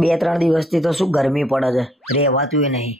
બે ત્રણ દિવસથી તો શું ગરમી પડે છે? રહેવાતું નહીં.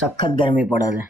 સખત ગરમી પડે છે.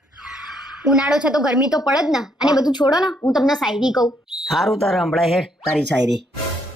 ઉનાળો છે તો ગરમી તો પડે જ ને. અને બધું છોડો ને હું તમને શાયરી કહું. સારું તારે હમણાં હેડ તારી શાયરી.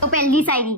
તો પહેલી શાયરી.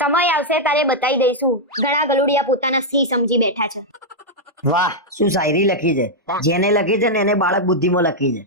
સમય આવશે તારે બતાવી દઈશું. ઘણા ગલુડિયા પોતાના સિંહ સમજી બેઠા છે. વાહ શું શાયરી લખી છે? જેને લખી છે ને એને બાળક બુદ્ધિમાં લખી છે.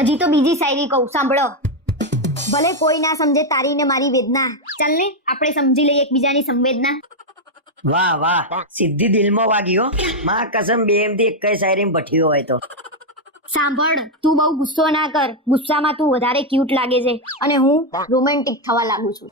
હજી તો બીજી શાયરી કહું સાંભળો. ભલે કોઈ ના સમજે તારી ને મારી વેદના. ચાલ ને આપણે સમજી લઈએ એકબીજાની સંવેદના. વાહ વાહ સિદ્ધિ દિલમાં વાગ્યો માં કસમ બે એમથી એક શાયરી ભઠ્યો હોય તો. સાંભળ તું બહુ ગુસ્સો ના કર. ગુસ્સામાં તું વધારે ક્યુટ લાગે છે અને હું રોમેન્ટિક થવા લાગુ છું.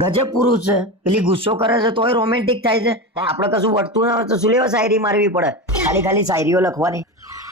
ગજબ પુરુષ છે. પેલી ગુસ્સો કરે છે તોય રોમેન્ટિક થાય છે. આપણે કશું વટતું ના હોય તો શું લેવા શાયરી મારવી પડે? ખાલી ખાલી શાયરીઓ લખવાની.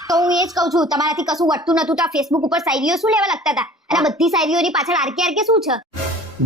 તો હું એ જ કહું છું તમારાથી કશું વટતું નતું તો ફેસબુક ઉપર શાયરીઓ શું લેવા લખતા હતા? અને બધી શાયરીઓની પાછળ આરકે આરકે શું છે?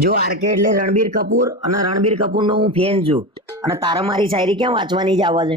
જો આરકે એટલે રણબીર કપૂર અને રણબીર કપૂરનો હું ફેન છું. અને તારા મારી શાયરી કેમ વાંચવાની જ આવે છે?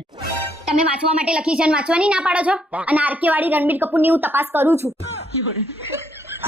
તમે વાંચવા માટે લખી છે અને વાંચવાની ના પાડો છો? અને આરકે વાળી રણબીર કપૂરની હું તપાસ કરું છું.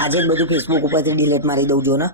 આજે જ બધું ફેસબુક ઉપરથી ડિલીટ મારી દઉં જો ને?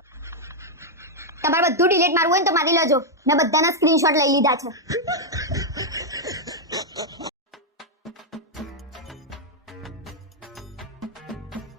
તમારે બધું ડિલીટ મારવું હોય ને તો મારી લેજો. મેં બધાના સ્ક્રીનશોટ લઈ લીધા છે.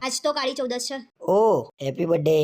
આજ તો કાળી ચૌદસ છે. ઓ હેપી બર્થડે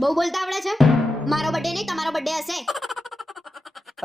બહુ બોલતા આવડે છે? મારો બર્થડે નહીં તમારો બર્થડે હશે.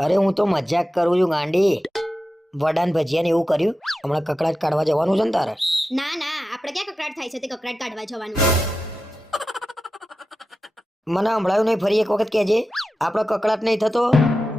અરે હું તો મજાક કરું છું ગાંડી. વડાન ભજીયા ને એવું કર્યું? હમણાં કકડાટ કાઢવા જવાનું છે ને તારે? ના ના આપણે ક્યાં કકડાટ થાય છે? તે કકડાટ કાઢવા જવાનું. મને સંભળાયું નહીં ફરી એક વખત કહેજે. આપણો કકડાટ નહીં થતો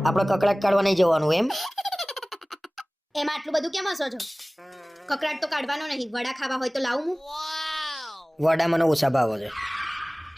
આપણો કકડાટ કાઢવા નહીં જવાનું એમ? એમાં આટલું બધું કેમ હસો છો? કકડાટ તો કાઢવાનો નહીં. વડા ખાવા હોય તો લાવું હું. વડા મને ઓછા ભાવો છે.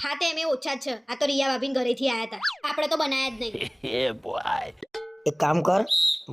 હા તે એમે ઓછા જ છે આ તો રિયા ભાભી ઘરેથી આયા હતા આપણે તો બનાયા જ નહીં. એક કામ કર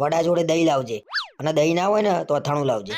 વડા જોડે દહીં લાવજે. અને દહીં ના હોય ને તો અથાણું લાવજે.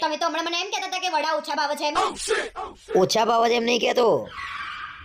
તમે તો હમણાં મને એમ કહેતા હતા કે વડા ઓછા ભાવે છે એમ. ઓછા ભાવે છે એમ નહીં કહેતો.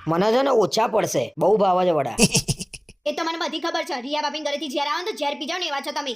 મને છે ને ઓછા પડશે. બહુ ભાવે છે વડા. એ તો મને બધી ખબર છે. રિયા ભાભીન ઘરેથી જ્યારે આવે ને તો ઝેર પી જાવ ને એવા છો તમે.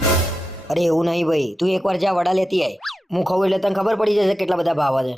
અરે એવું નહીં ભાઈ. તું એકવાર જા વડા લેતી આય. હું ખાઉં એટલે તને ખબર પડી જશે કેટલા બધા ભાવ છે.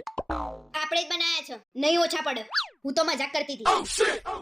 છે. નહીં ઓછા પડે. હું તો મજાક કરતી હતી.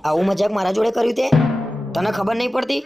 આવું મજાક મારા જોડે કર્યું તે? તને ખબર નહીં પડતી?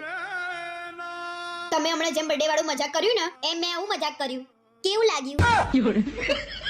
તમે હમણાં જેમ બર્થડે વાળું મજાક કર્યું ને એમ મેં આવું મજાક કર્યું. કેવું લાગ્યું?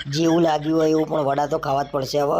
જેવું લાગ્યું હોય એવું પણ વડા તો ખાવા જ પડશે હવે.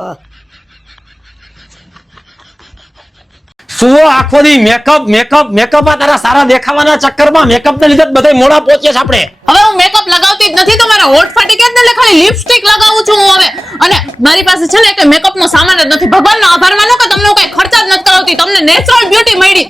આખો દી મેકઅપ મેકઅપ મેકઅપ આ તારા સારા દેખાવાના ચક્કરમાં મેકઅપ ને લીધે બધા મોડા પહોંચીએ છે આપણે. હવે હું મેકઅપ લગાવતી જ નથી તો મારા હોઠ ફાટી ગયા ને એટલે ખાલી લિપસ્ટિક લગાવું છું હું હવે. અને મારી પાસે છે ને કે મેકઅપ નો સામાન જ નથી. ભગવાનનો આભાર માનો કે તમને કઈ ખર્ચા જ નથી કરાવતી. તમને નેચરલ બ્યુટી મળી.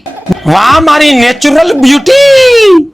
વાહ મારી નેચરલ બ્યુટી